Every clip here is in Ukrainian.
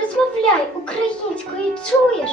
Розмовляй українською, чуєш?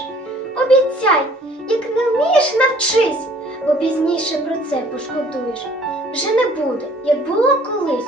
Обіцяй, як не вмієш, навчись, бо пізніше про це пошкодуєш. Вже не буде, як було колись.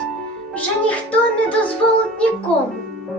Вже ніхто не дозволить нікому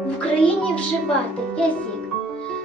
в Україні вживати язик.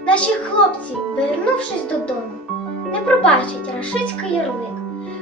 Наші хлопці, вернувшись додому, не пробачать рашистський ярлик.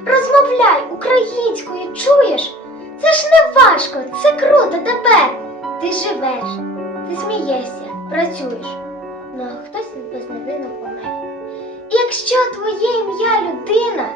Розмовляй українською, чуєш? Це ж не важко, це круто тепер. Ти живеш, ти смієшся, працюєш, ну а хтось безневинно помер. І якщо твоє ім'я людина,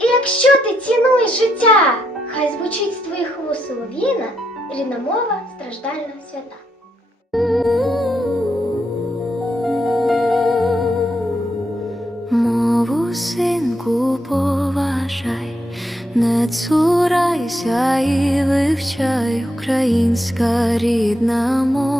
і якщо ти цінуєш життя, хай звучить з твоїх вуст солов'їна, рідна мова страждальна свята. Мову синку поважай, не цурайся і вивчай українська рідна мова,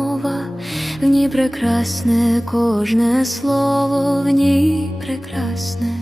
ній прекрасне кожне слово, в ній прекрасне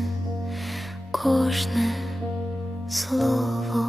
кожне слово.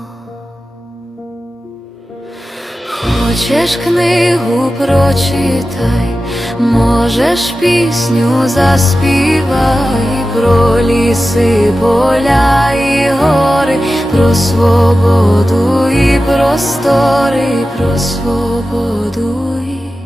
Хочеш книгу прочитай, можеш пісню заспівай про ліси, поля і гори, про свободу і простори, про свободу і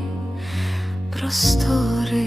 простори,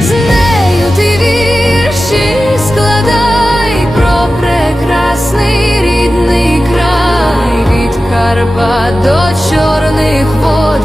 з нею ти вірші складай про прекрасний рідний край. Від Карпа до чорних вод,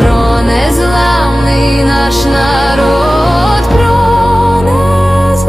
про незламний наш народ, про наш.